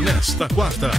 Nesta quarta,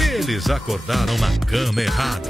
eles acordaram na cama errada.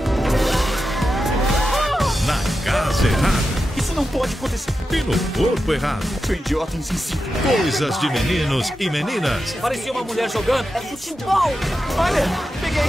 Na casa errada. Isso não pode acontecer. E no corpo errado. Seu idiota insensível. Coisas de meninos e meninas. Parecia uma mulher jogando. É futebol. Olha, peguei.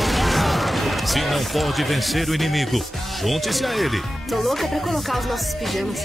Se não pode vencer o inimigo, junte-se a ele. Tô louca pra colocar os nossos pijamas.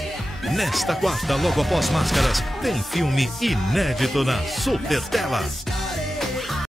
Nesta quarta, logo após Máscaras, tem filme inédito na Super Tela.